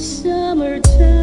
summertime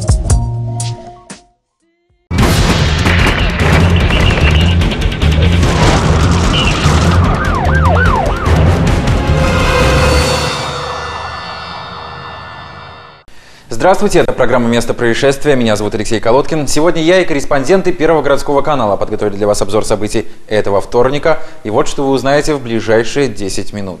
Здравствуйте, это программа «Место происшествия». Меня зовут Алексей Колодкин. Сегодня я и корреспонденты Первого городского канала подготовили для вас обзор событий этого вторника. И вот что вы узнаете в ближайшие 10 минут.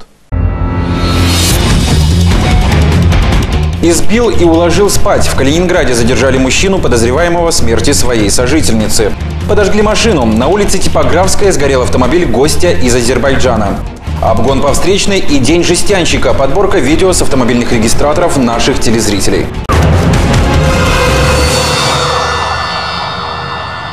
Избил и уложил спать. В Калининграде задержали мужчину, подозреваемого в смерти своей сожительницы. Подожгли машину. На улице Типографская сгорел автомобиль гостя из Азербайджана. Обгон по встречной и день жестянщика. Подборка видео с автомобильных регистраторов наших телезрителей.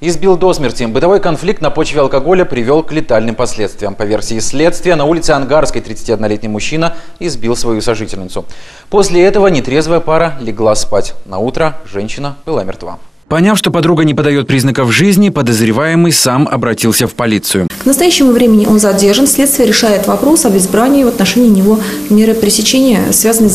Избил до смерти. Бытовой конфликт на почве алкоголя привел к летальным последствиям. По версии следствия, на улице Ангарской 31-летний мужчина избил свою сожительницу. После этого нетрезвая пара легла спать. На утро женщина была мертва. Поняв, что подруга не подает признаков жизни, подозреваемый сам обратился в полицию. К настоящему времени он задержан. Следствие решает вопрос об избрании в отношении него меры пресечения, связанной с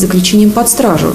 заключением под стражу.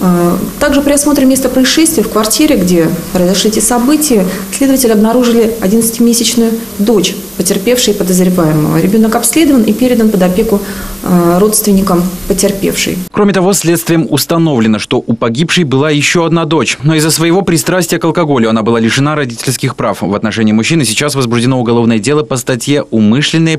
Э, Также при осмотре места происшествия в квартире, где произошли эти события, следователи обнаружили 11-месячную дочь потерпевшей и подозреваемого. Ребенок обследован и передан под опеку э, родственникам потерпевшей. Кроме того, следствием установлено, что у погибшей была еще одна дочь. Но из-за своего пристрастия к алкоголю она была лишена родительских прав. В отношении мужчины сейчас возбуждено уголовное дело по статье «Умышленное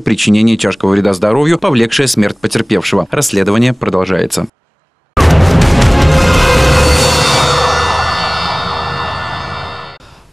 причинение тяжкого вреда здоровью, повлекшее смерть потерпевшего». Расследование продолжается.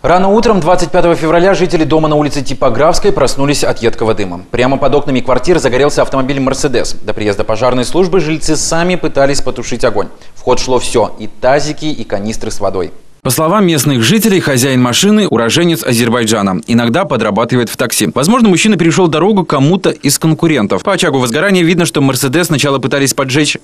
Рано утром 25 февраля жители дома на улице Типографской проснулись от едкого дыма. Прямо под окнами квартир загорелся автомобиль «Мерседес». До приезда пожарной службы жильцы сами пытались потушить огонь. В ход шло все – и тазики, и канистры с водой. По словам местных жителей, хозяин машины – уроженец Азербайджана. Иногда подрабатывает в такси. Возможно, мужчина перешел дорогу кому-то из конкурентов. По очагу возгорания видно, что «Мерседес» сначала пытались поджечь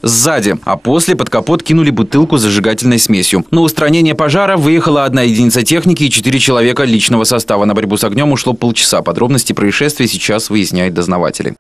сзади, а после под капот кинули бутылку с зажигательной смесью. На устранение пожара выехала одна единица техники и четыре человека личного состава. На борьбу с огнем ушло полчаса. Подробности происшествия сейчас выясняют дознаватели.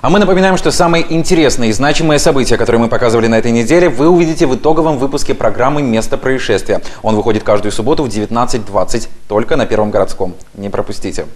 А мы напоминаем, что самые интересные и значимые события, которые мы показывали на этой неделе, вы увидите в итоговом выпуске программы «Место происшествия». Он выходит каждую субботу в 19.20 только на Первом городском. Не пропустите.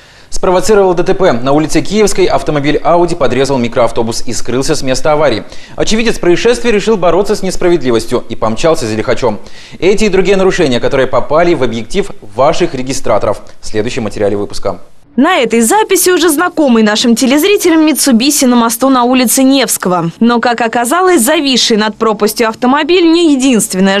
Спровоцировал ДТП. На улице Киевской автомобиль Audi подрезал микроавтобус и скрылся с места аварии. Очевидец происшествия решил бороться с несправедливостью и помчался за лихачом. Эти и другие нарушения, которые попали в объектив ваших регистраторов. В следующем материале выпуска. На этой записи уже знакомый нашим телезрителям Митсубиси на мосту на улице Невского. Но, как оказалось, зависший над пропастью автомобиль не единственная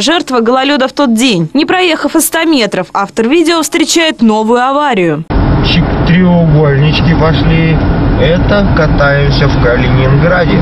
жертва гололеда в тот день. Не проехав и 100 метров, автор видео встречает новую аварию. Чик, треугольнички пошли. Это катаемся в Калининграде.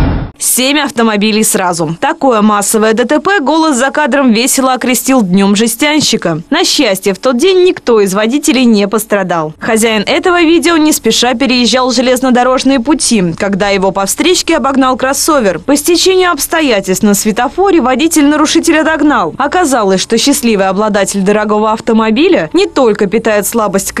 Семь автомобилей сразу. Такое массовое ДТП голос за кадром весело окрестил днем жестянщика. На счастье, в тот день никто из водителей не пострадал. Хозяин этого видео не спеша переезжал железнодорожные пути, когда его по встречке обогнал кроссовер. По стечению обстоятельств на светофоре водитель нарушителя догнал. Оказалось, что счастливый обладатель дорогого автомобиля не только питает слабость к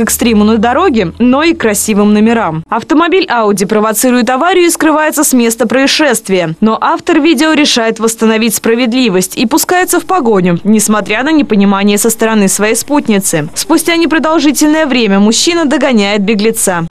экстриму на дороге, но и красивым номерам. Автомобиль Audi провоцирует аварию и скрывается с места происшествия. Но автор видео решает восстановить справедливость и пускается в погоню, несмотря на непонимание со стороны своей спутницы. Спустя непродолжительное время мужчина догоняет беглеца.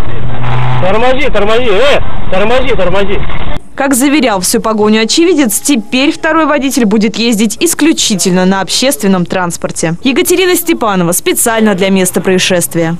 Тормози, тормози, э, тормози, тормози. Как заверял всю погоню очевидец, теперь второй водитель будет ездить исключительно на общественном транспорте. Екатерина Степанова специально для места происшествия.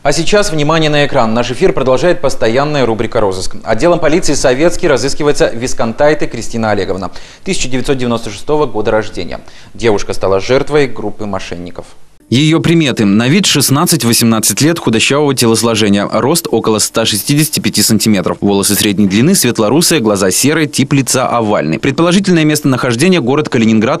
А сейчас внимание на экран. Наш эфир продолжает постоянная рубрика «Розыск». Отделом полиции «Советский» разыскивается Висконтайте Кристина Олеговна, 1996 года рождения. Девушка стала жертвой группы мошенников. Ее приметы. На вид 16-18 лет худощавого телосложения. Рост около 165 сантиметров. Волосы средней длины, светлорусые, глаза серые, тип лица овальный. Предположительное местонахождение – город Калининград,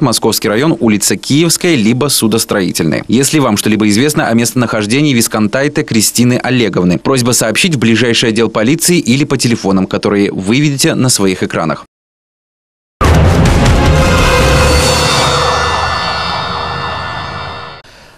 Московский район, улица Киевская, либо судостроительная. Если вам что-либо известно о местонахождении Висконтайте Кристины Олеговны, просьба сообщить в ближайший отдел полиции или по телефонам, которые вы видите на своих экранах.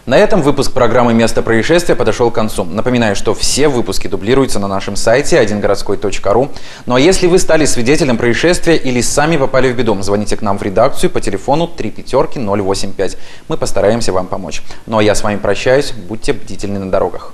На этом выпуск программы «Место происшествия» подошел к концу. Напоминаю, что все выпуски дублируются на нашем сайте одингородской.ру. Ну а если вы стали свидетелем происшествия или сами попали в беду, звоните к нам в редакцию по телефону 3 пятерки 085. Мы постараемся вам помочь. Ну а я с вами прощаюсь. Будьте бдительны на дорогах.